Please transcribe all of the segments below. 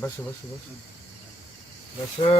বসো বসো বসো। বসো।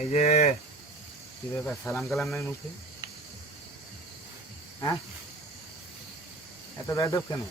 এই যে কি ব্যাপার? সালাম কালাম নাই মুখে? হ্যাঁ? এত বেদব কেন?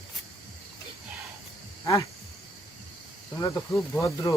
হ্যাঁ? তোমরা তো খুব ভদ্র।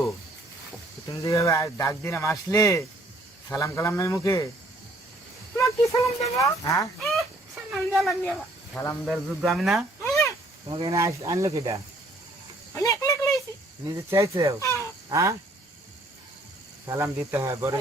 তুমি যেভাবে ডাক দিলাম আসলে সালাম কালাম নাই মুখে? কি সালাম দেবো? হ্যাঁ? সালাম দেওয়ার যোগ্য আমি না? তোমাকে এনে আনলো কিটা নিজে চাইছে হ্যাঁ। সালাম দিতে হয় বড়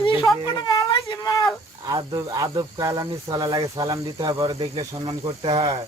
আদব আদব কালামি চলা লাগে সালাম দিতে হয় বড় দেখলে সম্মান করতে হয়।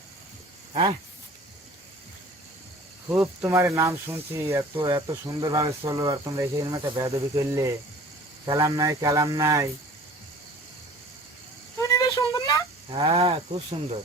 হ্যাঁ? খুব তোমার নাম শুনছি এত এত সুন্দর ভাবে চলো আর তোমরা এসে একটা বেদবি করলে। সালাম নাই কালাম নাই। সুন্দর না? হ্যাঁ খুব সুন্দর।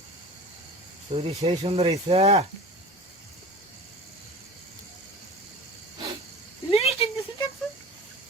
চুরি সেই সুন্দর দেখছ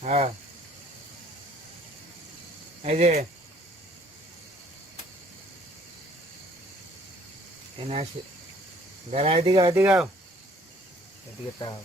হ্যাঁ। এই যে। এনে আসে। দাঁড়া এদিকে এদিকে। এদিকে তাও।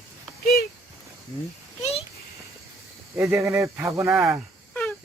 হুম? এই যে এখানে থাকো না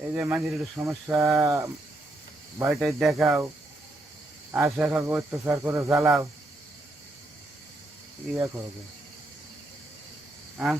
এই যে মানুষের একটু সমস্যা বাড়িটাই দেখাও। আশা খাব অত্যাচার করে জ্বালাও। ইয়া করো হ্যাঁ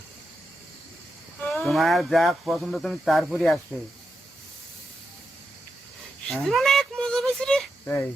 তোমার যা পছন্দ তুমি তারপরে আসবে। হ্যাঁ? অনেক মজা পেয়েছি রে। তাই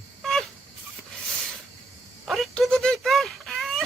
আরেকটু তো দিতাম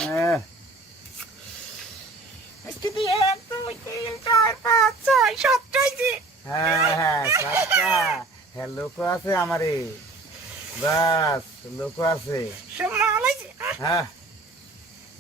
হ্যাঁ। দিয়ে এক দুই তিন চার পাঁচ ছয় সাতটাই যে। হ্যাঁ হ্যাঁ সাতটা। হ্যাঁ লোক আছে আমারে। বাস লোক আছে। সব মাল আইছে হ্যাঁ।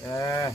হ্যাঁ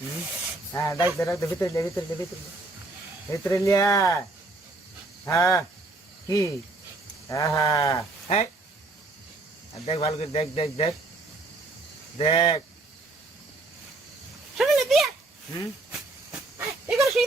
হুম? হ্যাঁ ডাক দে ডাক দে ভিতরে লে ভিতরে লে। ভিতরে ভিতরে লিয়া হ্যাঁ কি? হ্যাঁ হ্যাঁ। হ্যাঁ দেখ ভালো করে দেখ দেখ দেখ। দেখ। দিয়ে। হুম? এগুলো শুয়ে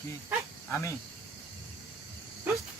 কি? আমি?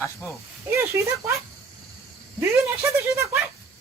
আসব? এগুলো শুয়ে। দুজন একসাথে শুয়ে।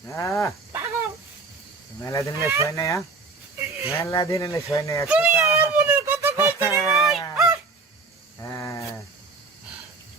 হ্যাঁ পাগল। মেলা দিন এলে হ্যাঁ মেলা দিন এলে নাই একসাথে মনের কথা কইতে রে ভাই আয়। হ্যাঁ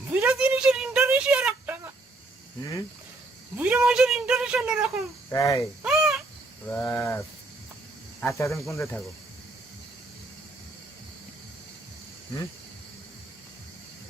বুড়া জিনিসের ইন্টারেস্টই আর একটা না হুম? বুড়া মানুষের ইন্টারেস্ট অন্যরকম তাই? হ্যাঁ, বাস। আচ্ছা তুমি কোনটা থাকো? হুম?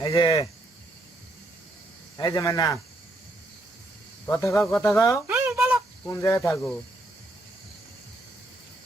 এই যে এই যে মানা কথা খাও কথা বলো। কোন জায়গায় থাকো?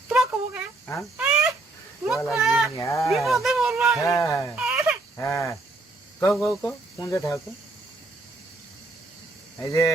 তোমার কবো কে? হ্যাঁ? হ্যাঁ। হ্যাঁ হ্যাঁ। হ্যাঁ। কও কও কও কোন জায়গায় থাকো? এই যে।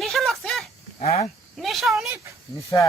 নেশা লাগছে? হ্যাঁ? নেশা অনেক। নিশা?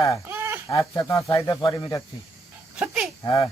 আচ্ছা তোমার চাহিদা পরে মিটাচ্ছি। সত্যি? হ্যাঁ।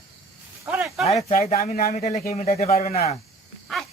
আরে চাহিদা আমি না মিটালে কেউ মিটাতে পারবে না। আয়।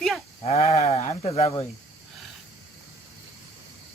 হ্যাঁ আমি তো যাবই।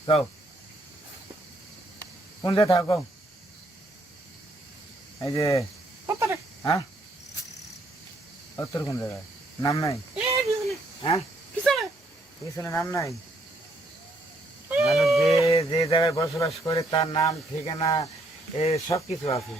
কও কোন জায়গায় থাকো? এই যে। হ্যাঁ? উত্তর কোন জায়গায় নাম নাই হ্যাঁ পিছনে। নাম নাই মানুষ যে যে জায়গায় বসবাস করে তার নাম ঠিকানা এ সব কিছু আছে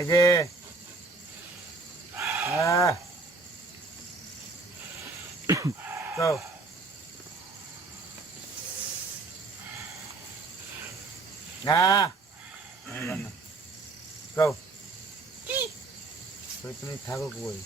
এই যে। কও। না কি? কই তুমি থাকো কই?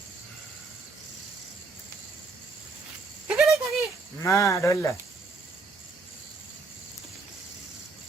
না ঢললা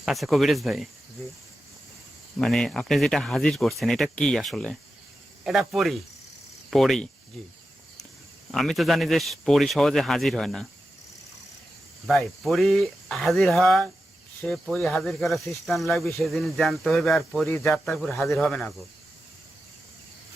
আচ্ছা কবিরাজ ভাই। মানে আপনি যেটা হাজির করছেন এটা কি আসলে? এটা পড়ি পরি? জি। আমি তো জানি যে পরি সহজে হাজির হয় না। ভাই পরি হাজির হয় সে পরি হাজির করার সিস্টেম লাগবে সে জিনিস জানতে হবে আর পরি যাত্রার পর হাজির হবে না গো।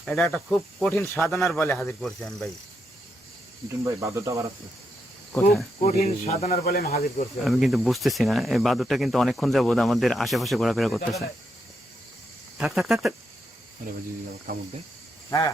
এটা একটা খুব কঠিন সাধনার বলে হাজির করছি আমি ভাই। মিঠুন ভাই বাদরটা আবার আছে। খুব কঠিন সাধনার বলে আমি হাজির করছি। আমি কিন্তু বুঝতেছি না এই বাদুরটা কিন্তু অনেকক্ষণ যাবত আমাদের আশেপাশে ঘোরাফেরা করতেছে। থাক থাক থাক থাক। আরে আবার কামড় দেয় হ্যাঁ।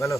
বলো।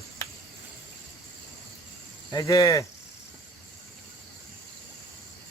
এই যে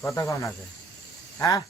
কথা কন আছে। হ্যাঁ?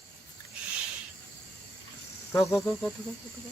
কো কো কো কত কো কত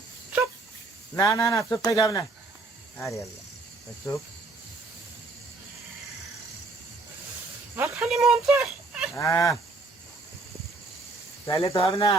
না না না চুপ থাকলে হবে না। আরে আল্লাহ চুপ মন হ্যাঁ চাইলে তো হবে না।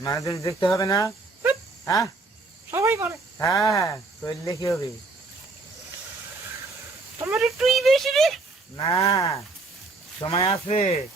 মানুষজন দেখতে হবে না। হ্যাঁ? সবাই করে। হ্যাঁ করলে কি হবে? তোমার একটু বেশি রে। না সময় আছে।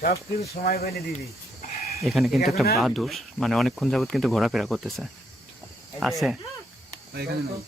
সব কিছু সময় বলে দিবি। এখানে কিন্তু একটা? বাদুর মানে অনেকক্ষণ যাবত কিন্তু ঘোরাফেরা করতেছে। এই যে- আছে এখানে নাই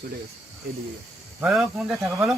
চলে গেছে এইদিকে গেছে বলো কোনটা থাকো বলো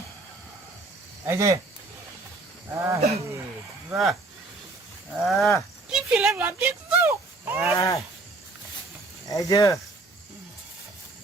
এই যে আহ, বাহ আহ, কি ফেলে বাদ দেখছ আহ, এই যে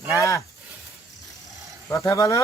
না কথা বলো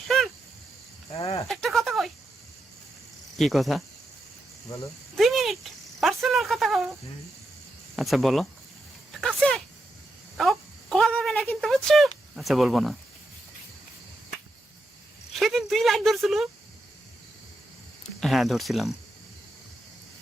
শোন হ্যাঁ একটা কথা কই। কি কথা? বলো। দুই মিনিট পার্সোনাল কথা কও। আচ্ছা বলো। কাছে। কোয়া যাবে না কিন্তু বুঝছ? আচ্ছা বলব না। সেদিন তুই লাইট ধরছিল। হ্যাঁ ধরছিলাম।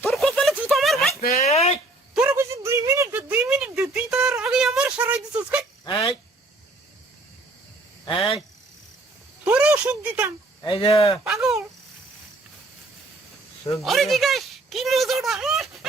তোর কপালে তুই তো আমার ভাই। তোর কইছি দুই মিনিট দুই মিনিট তুই তো আর আগে আমার সরাই দিছিস কই এই। এই। তোরও সুখ দিতাম। এই যে পাগল। ওরে জিজ্ঞাস কি মজাটা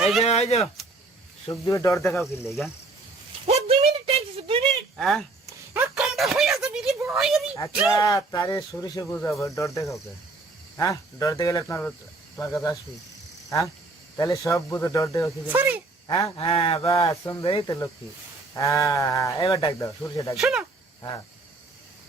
এই যে এই যে সুখ ডর দেখাও কি লেগা ও দুই মিনিট টাইম দিছে দুই মিনিট। হ্যাঁ? হয়ে আচ্ছা তারে সরিষে বুঝাবো ডর দেখাও কে? হ্যাঁ? ডর দেখলে তোমার তোমার কাছে আসবি। হ্যাঁ? তাহলে সব বুঝো ডর দেখাও কি হ্যাঁ? হ্যাঁ বাস সুন্দর এই তো লক্ষ্মী। হ্যাঁ এবার ডাক দাও সরিষে ডাক দাও। হ্যাঁ।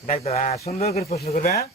ডাক দাও হ্যাঁ সুন্দর করে প্রশ্ন করবে হ্যাঁ?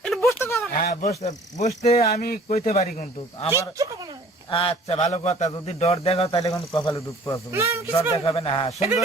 হ্যাঁ বসতে বসতে আমি কইতে পারি কিন্তু আমার আচ্ছা ভালো কথা যদি ডর দেখাও তাহলে কিন্তু কপালে দুঃখ আছে। ডর দেখাবে না হ্যাঁ সুন্দর।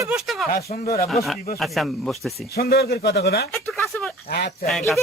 হ্যাঁ সুন্দর হ্যাঁ, বসবি বসবি আচ্ছা আমি বসতেছি। সুন্দর করে কথা বলবে হ্যাঁ? একটু কাছে আচ্ছা। হ্যাঁ, আচ্ছা।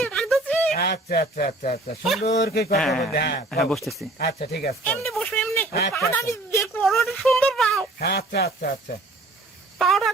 আচ্ছা আচ্ছা আচ্ছা আচ্ছা সুন্দর করে কথা হ্যাঁ বলবে হ্যাঁ হ্যাঁ বসতেছি। আচ্ছা ঠিক আছে। এমনি বসো এমনি। আচ্ছা, আমি দেখব ওর সুন্দর পাও। হ্যাঁ আচ্ছা আচ্ছা আচ্ছা। পাওটা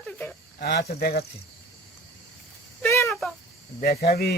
আচ্ছা দেখাচ্ছি। দেখে না তো। দেখাবি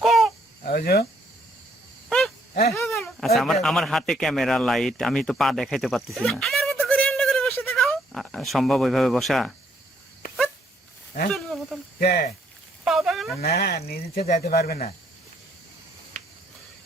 কো ওই যে হ্যাঁ, হ্যাঁ দেখে না। আচ্ছা আমার আমার হাতে ক্যামেরা লাইট আমি তো পা দেখাইতে পারতেছি না। আমার মতো করে এমনি করে বসে দেখাও আ- সম্ভব ওইভাবে বসা? হ্যাঁ? না? না নিজ যাইতে পারবে না।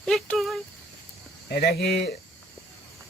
একটু এটা কি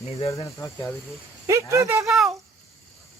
নিজের জন্য তোমার কে হবে একটু দেখাও।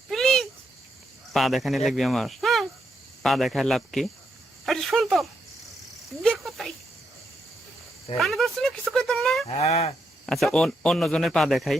প্লিজ। পা দেখানি লাগবে আমার। পা দেখায় লাভ কি? আরে শুনতো দেখো তাই। কানে কিছু কইতাম না? হ্যাঁ। আচ্ছা অন্য জনের পা দেখাই।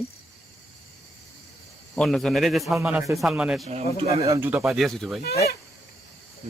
অন্য জনের এই যে সালমান আছে সালমানের আমি জুতা পা দিয়েছি তো ভাই।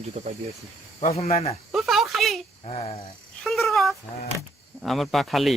জুতা পা দিয়েছি পছন্দ হয় না। তুই পাও খালি? হ্যাঁ। সুন্দর বাস। হ্যাঁ। আমার পা খালি।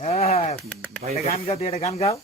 হ্যাঁ। ভাই গান গাও একটা গান গাও।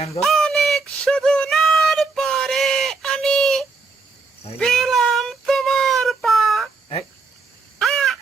গান গাও। অনেক সাধনার পরে আমি পেলাম তোমার পা এই, আহ, এই।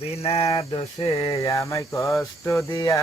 বিনা দোষে আমায় কষ্ট দিয়া,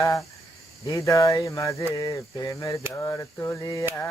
হৃদয় মাঝে প্রেমের ঝড় তুলিয়া,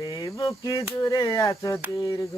এই বুকি জুড়ে আছো দীর্ঘ।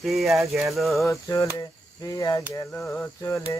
পিয়া গেল চলে পিয়া গেল চলে,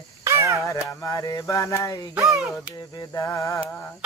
আর আমারে বানাই গেল দেবেদাস।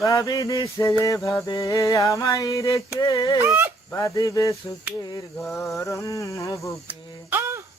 ভাবিনি সে ভাবে আমায় রেখে বাঁধিবে সুখের ঘর বুকে।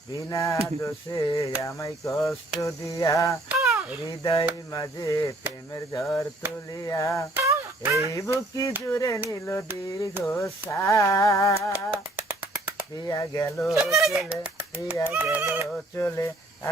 বিনা দোষে আমায় কষ্ট দিয়া হৃদয় মাঝে প্রেমের ঘর তুলিয়া এই বুকি জুড়ে নিল দীর্ঘ। পিয়া গেল চলে পিয়া গেল চলে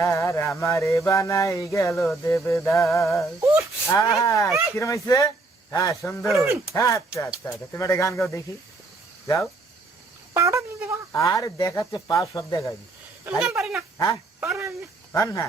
আর আমারে বানাই গেল দেবদাস। আহা কিরম হয়েছে হ্যাঁ সুন্দর। আচ্ছা আচ্ছা আচ্ছা তুমি একটা গান গাও দেখি। যাও। আর দেখাচ্ছে পা সব দেখাবি আমি গান পারি না। হ্যাঁ? না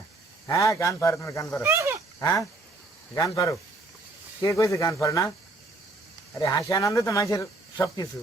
হ্যাঁ। গান পারো তুমি গান পারো। হ্যাঁ গান পারো। কে কইছে গান পারো না? আরে হাসি আনন্দে তো মানুষের সব কিছু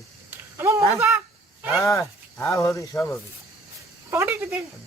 হ্যাঁ? হ্যাঁ। হবি সব হবি।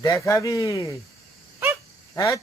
দেখাবি? হ্যাঁ।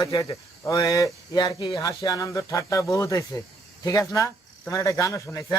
আচ্ছা আচ্ছা। ও ইয়ার কি হাসি আনন্দ ঠাট্টা বহুত হয়েছে ঠিক আছে না? তোমার একটা গানও শুনেছে?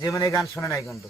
জীবনে গান শুনে নাই কিন্তু।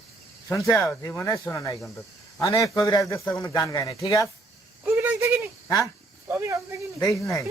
শুনছে? জীবনে শুনে নাই কিন্তু। অনেক কবিরাজ দেখছ কোনো গান গায় ঠিক আছে? কবিরাজ দেখিনি। হ্যাঁ? কবিরাজ দেখিনি। দেখিস নাই?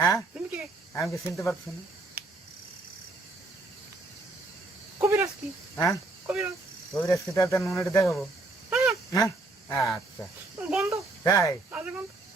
হ্যাঁ? আমি কি চিনতে পারছি না? কবিরাজ কি? হ্যাঁ? কবিরাজ। কবিরাজ কি তার নুনেটা দেখাবো? হ্যাঁ। হ্যাঁ? আচ্ছা। গন্ধ? তাই?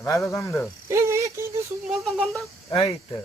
ভালো গন্ধ। এই কি দিছু? বলতো গন্ধ। এই তো।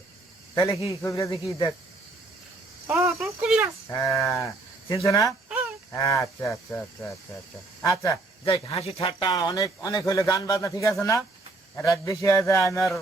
তাহলে কি কবিরাজে কি দেখ হ্যাঁ চিনছো না? হ্যাঁ আচ্ছা আচ্ছা আচ্ছা আচ্ছা আচ্ছা। আচ্ছা যাই হাসি ঠাট্টা অনেক অনেক হইল গান বাজনা ঠিক আছে না? রাত বেশি হয়ে যায় আমি আর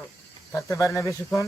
থাকতে পারি না বেশিক্ষণ।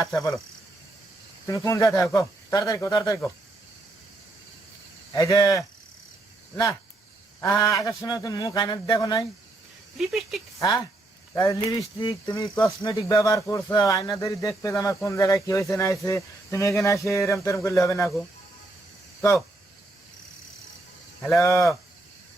আচ্ছা বলো। তুমি কোন জায়গায় থাকো? তাড়াতাড়ি কো তাড়াতাড়ি কো এই যে না আসার সময় তুমি মুখ আয়না দেখো নাই? লিপস্টিক হ্যাঁ? লিপস্টিক তুমি কসমেটিক ব্যবহার করছ আয়না ধরে দেখবে আমার কোন জায়গায় কি হয়েছে না হয়েছে তুমি এখানে আসে এরম তেরম করলে হবে না কো কও। হ্যালো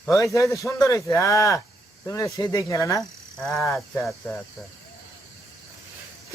হয়েছে হয়েছে সুন্দর হয়েছে হ্যাঁ তুমি সেই দেখ নিলে না? আচ্ছা আচ্ছা আচ্ছা।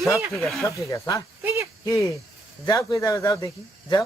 সব ঠিক আছে সব ঠিক আছে হ্যাঁ? কি? যাও কই যাবে যাও দেখি যাও।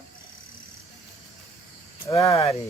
আরে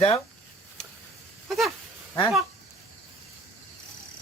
যাও। হ্যাঁ? ও,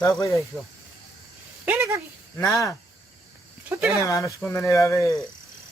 সব কই যাইছো? এনে থাকি না। সত্যি মানুষ কোনদিন এভাবে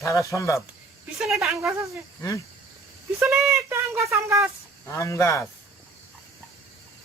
থাকা সম্ভব? পিছনে একটা আম গাছ আছে। পিছনে একটা আম গাছ আম গাছ। আম গাছ?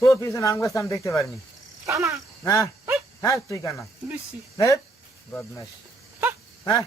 ও পিছনে আম গাছ আমি দেখতে পারিনি। কানা? না? হ্যাঁ তুই কেন। লুচি। দেখ বদমাস হ্যাঁ?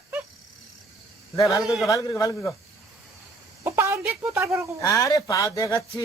দেখ ভালো করে গো, ভালো করে ভালো করে ও পাও দেখব তারপরে আরে পা দেখাচ্ছি।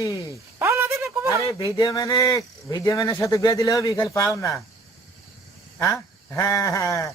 পাও না দেখলে আরে ভিডিও ম্যানে ভিডিও ম্যানের সাথে বিয়ে দিলে হবে খালি পাও না। হ্যাঁ? হ্যাঁ হ্যাঁ।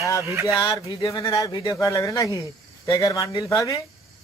হ্যাঁ ভিডিও আর ভিডিও ম্যানের আর ভিডিও করা লাগবে নাকি? টেকার বান্ডিল পাবি?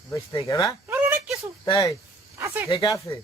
বসে থেকে বা? অনেক কিছু। তাই? আছে। ঠিক আছে।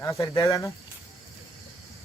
আমার সারি দেয় না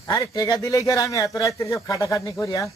আরে টেকা দিলেই কি আমি এত রাত্রে সব খাটাখাটনি করি হ্যাঁ?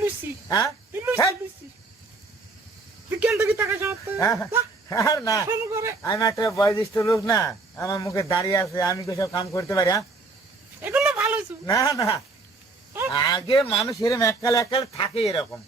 লুচি। হ্যাঁ? লুচি হ্যাঁ? লুচি। তুই কেন থেকে টাকা জমা হ্যাঁ, আর না আমি একটা বয়োজ্যেষ্ঠ লোক না আমার মুখে দাঁড়িয়ে আছে আমি কি সব কাম করতে পারি হ্যাঁ? এগুলো ভালো না না। আগে মানুষ এরকম এককালে এককালে থাকে এরকম।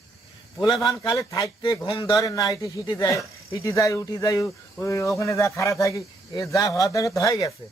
পোলাভান কালে থাকতে ঘুম ধরে না ইটি সিটি যায় ইটি যায় উঠি যায় ওই ওখানে যা খারাপ থাকি এ যা হওয়ার দরকার তো হয়ে গেছে।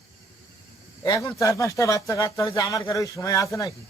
এখন চার পাঁচটা বাচ্চা কাচ্চা হয়েছে আমার কার ওই সময় আছে নাকি?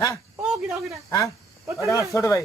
হ্যাঁ? হ্যাঁ? ওটা আমার ছোট ভাই।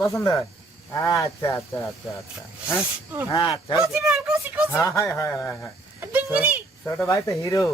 পছন্দ হয়? আচ্ছা আচ্ছা আচ্ছা আচ্ছা। হ্যাঁ? আচ্ছা হ্যাঁ হ্যাঁ হ্যাঁ হ্যাঁ ছোট ভাই তো হিরো।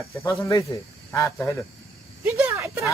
আচ্ছা পছন্দ হয়েছে? আচ্ছা এটা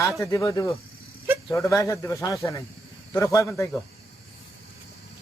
আচ্ছা দিব দিব। ছোট ভাই সাথে দিব সমস্যা নেই। তোরা কয়বেন তাই কো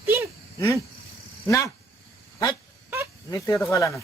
তিন। হুম? না। হ্যাঁ মিথ্যে কথা কলা না।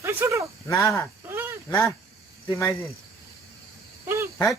না হ্যাঁ না তুই মাইজিন হ্যাঁ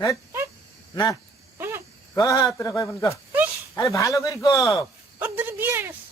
হ্যাঁ না। ক তোরা কয়বেন ক আরে ভালো করে ক।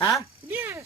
হ্যাঁ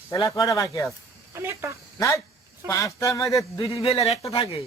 তাহলে কটা বাকি আছে? আমি একটা। নাই। পাঁচটার মধ্যে দুইটি বেল আর একটা থাকে।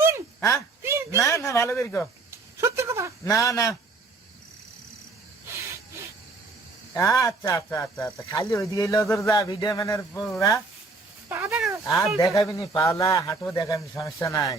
দিন হ্যাঁ? না না ভালো করে ক। না না। আচ্ছা আচ্ছা আচ্ছা আচ্ছা। খালি ওইদিকে নজর যা ভিডিও ম্যানের পুরা। আর দেখাবি নি পাওলা হাঁটু দেখাবি সমস্যা নাই।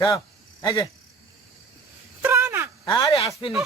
যাও এই যে। আরে আসবি নি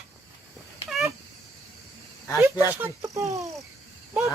আসবি আসবি।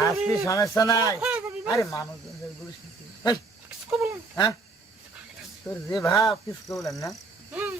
আসবি সমস্যা নাই। হয়ে। আরে বলুন। হ্যাঁ? তোর যে ভাব কিছু বলেন না? হুম,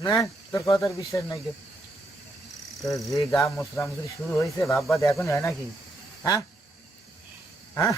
না। তোর কথার বিশ্বাস নাই যে গা শুরু হয়েছে ভাববা এখন হয় নাকি? হ্যাঁ? হ্যাঁ?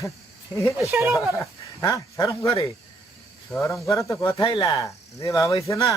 শরম করে। হ্যাঁ সরম করে? সরম করে তো কথাই লা। যে ভাব হয়েছে না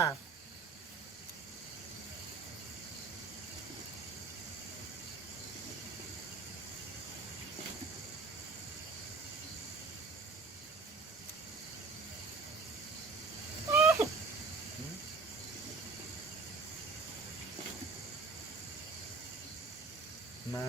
না।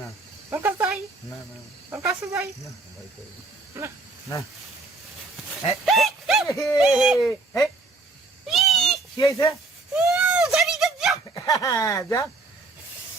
ওর কাছে যাই। না না। ওর কাছে যাই। না করি না। না। কি হয়েছে? যে।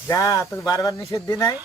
যা। তোকে বারবার নিষেধ দি নাই।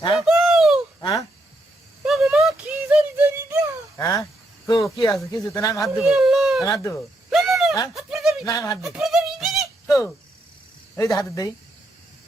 হ্যাঁ? হ্যাঁ। হ্যাঁ? তো কি আছে? কিছু তো না আমি হাত দেবো। হাত দেবো। না, হ্যাঁ? হাত দিদি। তো এই হাতে দেই।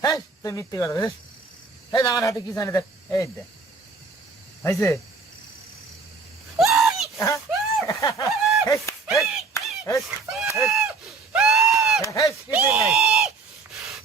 হ্যাঁ তুই মিথ্যে কথা এই আমার হাতে কি জানি দেখ এই দেখ। হয়েছে?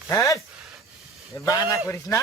হ্যাঁ? করিস না?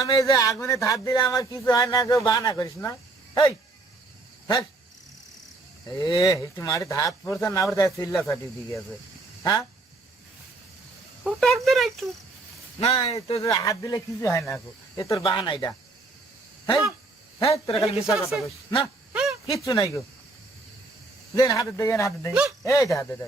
আমি যে আগুনে হাত দিলে আমার কিছু হয় না কেউ বাহানা করিস না? এই একটু মাটিতে হাত পড়ছে না পড়ছে চিল্লা ছাটি দিকে আছে। হ্যাঁ? একটু। না এ তো যে হাত দিলে কিছু হয় না। এ তোর বাহানা এটা হ্যাঁ? হ্যাঁ তোরা খালি মিশা কথা কইস। না কিচ্ছু নাই গো। দে না হাতে দে হাতে দে। এই দে হাতে দে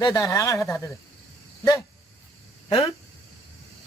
দে। দে আমার হাতে হাতে দে। দে। হ্যাঁ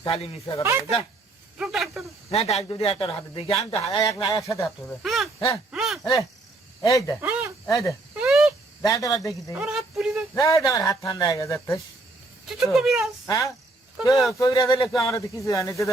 খালি মিশা কথা দে। না। ডাক যদি একটা হাতে দেখি আমি তো একলা একসাথে হাত না, হ্যাঁ? এই দে এই দে। পার দেখি দেখি। হাত ঠান্ডা হয়ে গেছে। হ্যাঁ? কবিরা দিলে কেউ আমার তো কিছু হয়নি তো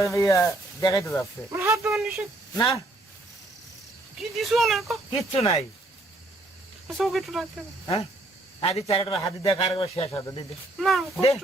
দেখাইতে যাচ্ছে। হাত দেওয়ার নিষেধ। না। কি দিছো না কিচ্ছু নাই। আচ্ছা। হ্যাঁ? আদি চারটা হাত দেখ আর একবার শেষ হাতে দিদি না, কষ্ট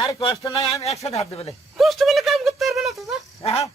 আর কষ্ট নাই আমি একসাথে হাত দেবে কষ্ট পেলে কাম করতে পারবে না তো, হ্যাঁ?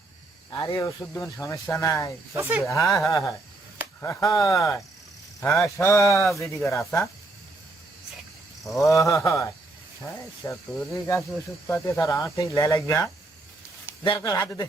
আরে ওষুধ দেবেন সমস্যা নাই। হ্যাঁ হ্যাঁ হ্যাঁ। হ্যাঁ হ্যাঁ। সব রেডি করা আসা ও হ্যাঁ সতুরি গাছ ওষুধ পাতে তার আমার ঠিক লে লাগবে হ্যাঁ দে একটা হাতে দে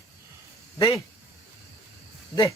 দে দে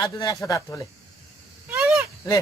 আর দুদিন একসাথে হাত বলে লে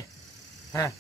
হ্যাঁ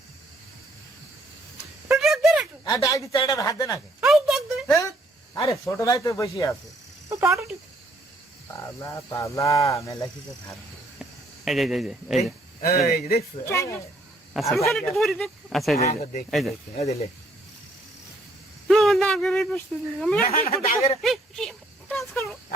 না। আর ডাক দি চারটা হাত দে। হ্যাঁ? আরে ছোট ভাই তো বসে আছে। পালা পালা মেলা কিছু দে। এই যে এই যে, এই যে দেখছ আচ্ছা দেখ। আচ্ছা এই যে, এই যে এই যে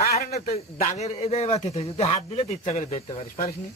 আরে না তো দাগের এই জায়গায় বাতি তুই তুই হাত দিলে তুই ইচ্ছা করে ধরতে পারিস পারিস নি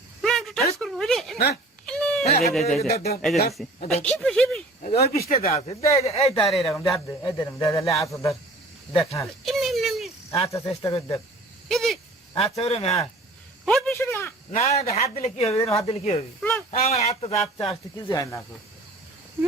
হ্যাঁ? ওই আছে এই ধর এরকম হাত দে এই ধর ধরলে আচ্ছা ধর দেখ হ্যাঁ এমনি, এমনি, এমনি। আচ্ছা চেষ্টা করে দেখ আচ্ছা ওরে হ্যাঁ না। না হাত দিলে কি হবে হাত দিলে কি হবে আমার হাত তো যাচ্ছে আসতে কিছু হয় না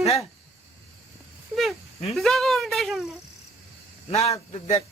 হ্যাঁ? যাব আমি তাই। না দেখ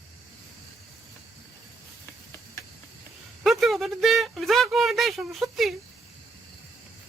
সত্যি কথা, একটু দে। আমি যা করব আমি তাই সত্যি।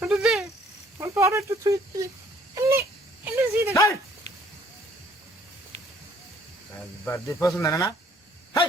একটু দে। পাটা একটু এমনি, এমনি ছুঁয়ে দে। হেই! পছন্দ না না হাই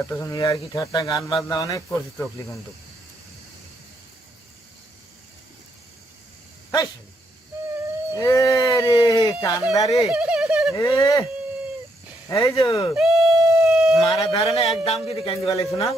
এত সময় আর কি ঠাট্টা গান বাজনা অনেক করছি তকলি কিন্তু হাই। এ রে কান্দা রে এ এই যে মারা ধরে একদম কি কান্দি বলেছ না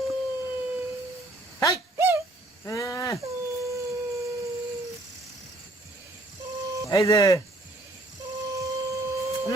এই যে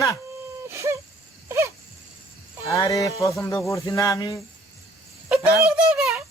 না। আরে পছন্দ করছি না আমি। হ্যাঁ?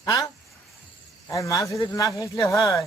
হ্যাঁ? আর মাছ যদি না খাইলে হয়।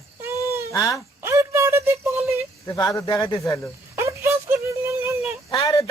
হ্যাঁ? আমি একটু পাটা দেখব খালি। তো ফাদার দেখাইতে চাইলো আমি একটু টাচ করব, না, না, না।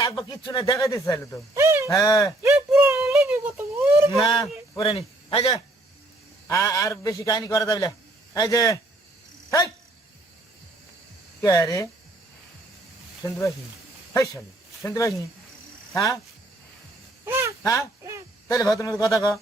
আরে দেখব কিচ্ছু না দেখাইতে চাইলো তো। হ্যাঁ। না পরে নি এই যে আর বেশি কাহিনী করা যাবে এই যে কে রে? শুনতে পাইনি হেই শালি শুনতে পাইনি হ্যাঁ? হ্যাঁ? তাহলে ভদ্র মতো কথা কো।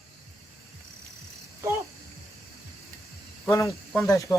কোন কোন কো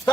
ক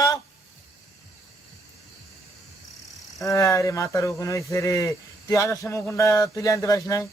আরে মাথার উকুন হয়েছে রে। তুই আসার সময় উকুনটা তুলে আনতে পারিস নাই?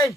এই!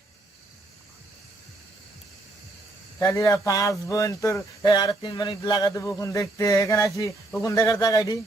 কালিরা পাঁচ বোন তোর আর তিন বোন লাগা দেবো উকুন দেখতে। এখানে আসি উকুন দেখার জায়গাটি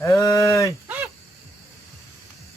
এই!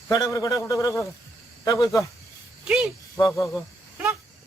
কটা করে কটা কটা করে তা কই ক? কি? ক ক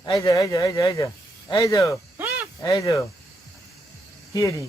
এই যে এই যে এই যে এই যে এই যে এই যে। কি এডি?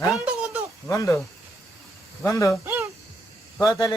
হ্যাঁ। গন্ধ? গন্ধ? তাহলে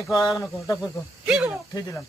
কটা পর থুই দিলাম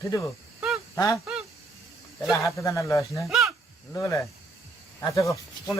হ্যাঁ? তাহলে হাতে দানা লস না? বলে? আচ্ছা কো কোন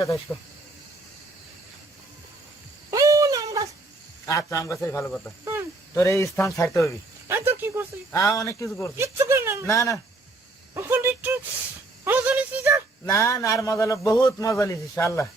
আচ্ছা আম গাছের ভালো কথা। তোর এই স্থান ছাড়তে কি করছিস? অনেক কিছু করছিস। কিচ্ছু না না। না না আর মজা বহুত মজা লিছিস আল্লাহ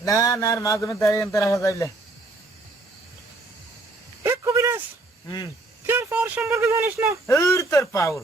না না আর মাঝে মধ্যে এমতে রাখা যাইলে কবিরাজ হুম। তুই পাওয়ার সম্পর্কে জানিস না? তোর পাওর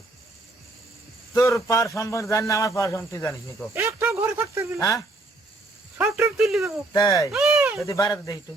তোর পার সম্পর্কে জানি না আমার পাওয়ার সম্পর্কে জানিস নি একটা ঘরে থাকতে হ্যাঁ? সব তুলে দেবো তাই? যদি বাড়াতে দেই একটু।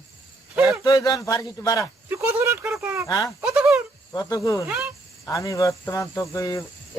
এতই জন পারিস একটু বাড়া। তুই কত রাত করে কর হ্যাঁ? কতক্ষণ? কতক্ষণ? হ্যাঁ? আমি বর্তমান তোকে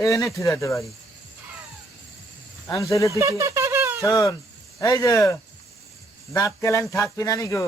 এনে ঠিকাতে পারি। আমি চলে তুই শোন এই যে দাঁত কেলান থাকবি না নি গো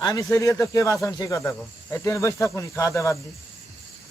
আমি চলে তো কে বাঁচান সেই কথা কো এই তুই বসে থাকুনি খাওয়া দাওয়া বাদ দি।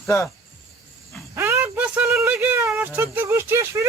তো আমার চোদ্দ গোষ্ঠী আসবি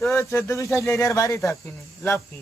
তো চোদ্দ বিশ থাকলে এর বাড়ি থাকবি লাভ কি?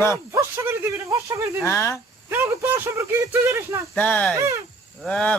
হ্যাঁ। ভরসা করে দিবি রে ভরসা করে দিবি। হ্যাঁ?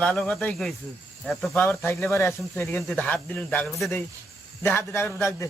ভালো কথাই কইছু। এত পাওয়ার থাকলে পরে আসুন চলে গেল তুই হাত দিলুন দাগের মধ্যে দেই। দে হাত দে দাগের মধ্যে দাগ দে।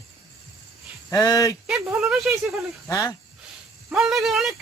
এই। এক ভালোবেসে এসে খালি। হ্যাঁ? লাগে অনেক।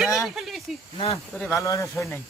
না। তোর ভালোবাসা সই নাই।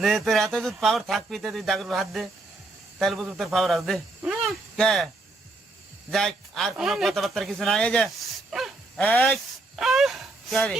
নে তোর এত যদি পাওয়ার থাকবি তো তুই দাগের হাত দে তাহলে বুঝবি তোর পাওয়ার আছে দে। কে? যাই আর কোনো কথাবার্তা কিছু না এই যে। এই কে রে?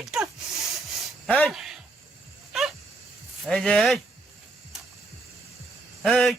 এই। এই যে এই। এই।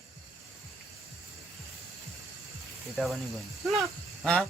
এটা বানি বোন হ্যাঁ?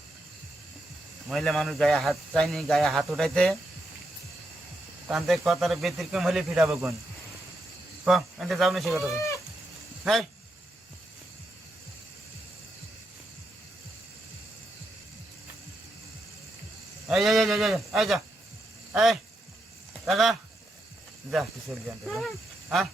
মহিলা মানুষ গায়ে হাত চাইনি গায়ে হাত উঠাইতে। তান্তে কথার ব্যতিক্রম হলে ফিরাবো কোন? এনতে যাও না সে কথা যা। এই টাকা যা, তুই হ্যাঁ?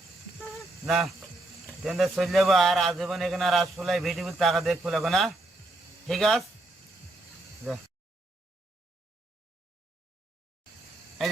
না। তেন্দে চলে যাব আর আজীবন এখানে আর আজ ফুলাই ভিটি টাকা দেখ ফুলাবো না। ঠিক আছে?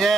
যে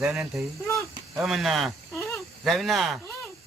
যাবি না তুই না। ও মান্না। যাবি না?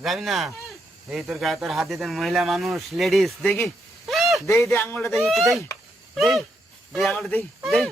যাবি না? এই তোর গায়ে তোর হাত দিতেন মহিলা মানুষ লেডিস দেখি। দেই দে আঙুলটা দেই একটু দেই। দেই দেই আঙুলটা দেই দেই।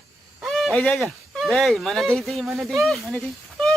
এই যা যা। দেই মানে দেই দেই মানে দেই মানে দেই।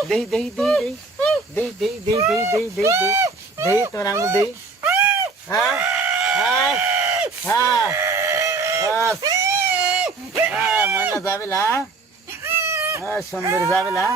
দেই দেই দেই দেই। দেই দেই দেই দেই দেই দেই দেই। দেই তোর আঙুল দেই। হ্যাঁ? হ্যাঁ? হ্যাঁ? বাস। হ্যাঁ মানে যাবে না? হ্যাঁ সুন্দর যাবে না?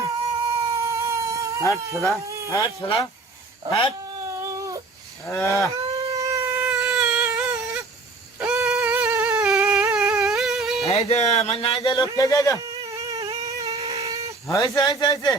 হাট সোদা হাট সোদা হাট। এই যে মানে এই যে লোককে যে হয়েছে হয়েছে হয়েছে।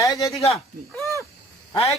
এই যে এই।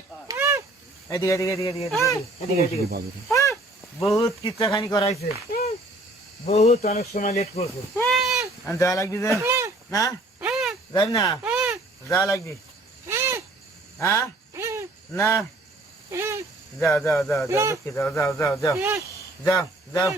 এদিকে এদিকে এদিকে এদিকে এদিকে এদিকে এদিকে বহুত কিচ্ছা খানি করাইছে। বহুত অনেক সময় লেট করছে। যা লাগবি যে। না? যাবি না? যা লাগবি। হ্যাঁ? না? যাও যাও যাও যাও লক্ষ্মী যাও যাও যাও যাও। যাও যাও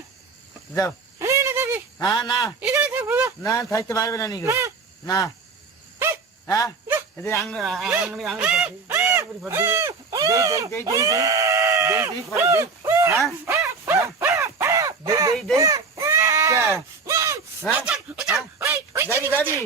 যাও। হ্যাঁ না। না থাকতে পারবে না নিগো। না। হ্যাঁ। আঙুলি আঙুলি আঙুলি দেই হ্যাঁ। হ্যাঁ? যাবি যাবি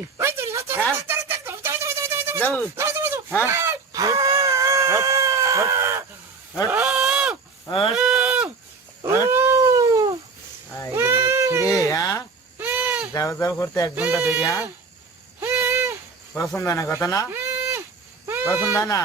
হ্যাঁ যাব হ্যাঁ যাও যাও করতে এক ঘণ্টা দেরি হ্যাঁ পছন্দ হয় না কথা না পছন্দ হয় না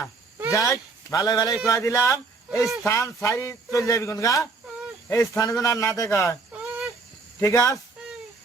যাই ভালো ভালোই কয়া দিলাম এই স্থান সারি চলে যাবি কোন গা এই স্থানে যেন আর না দেখা ঠিক আছে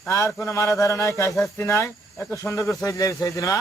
আর কোনো মারা ধরা নাই কাজ শাস্তি নাই। একটু সুন্দর করে যাবি সেই দিন মা।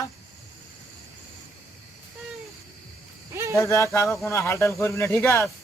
যা কাকা কোনো হালটাল করবি না ঠিক আছে?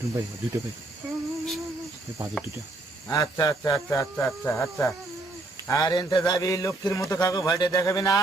দুটো পাঁচের দুটো আচ্ছা আচ্ছা আচ্ছা আচ্ছা আচ্ছা আচ্ছা। আর এনতে যাবি লক্ষ্মীর মতো কাকু ভয়টা দেখাবি না।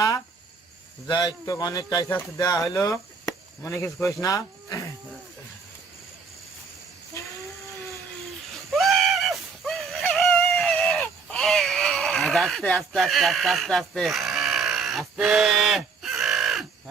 যাই তো অনেক কাজ দেওয়া হলো। মনে কিছু কইস না। আস্তে আস্তে আস্তে আস্তে আস্তে আস্তে আস্তে।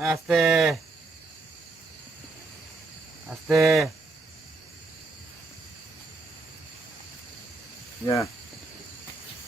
আস্তে আস্তে।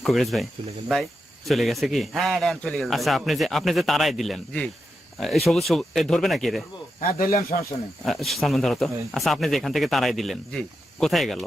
কবিরাজ ভাই ভাই। চলে গেছে কি? হ্যাঁ চলে গেল আচ্ছা আপনি যে আপনি যে তারাই দিলেন জি। এই সবুজ সবুজ ধরবে নাকি রে হ্যাঁ ধরলাম সমস্যা নেই। সালমান ধরো তো। আচ্ছা আপনি যেখান থেকে তারাই দিলেন জি। কোথায় গেল?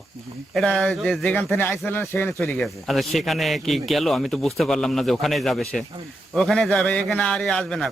এটা যে যেখান থেকে আইসলেন সেখানে চলে গেছে। আচ্ছা সেখানে কি গেল? আমি তো বুঝতে পারলাম না যে ওখানে যাবে সে। ওখানে যাবে এখানে আর আসবে না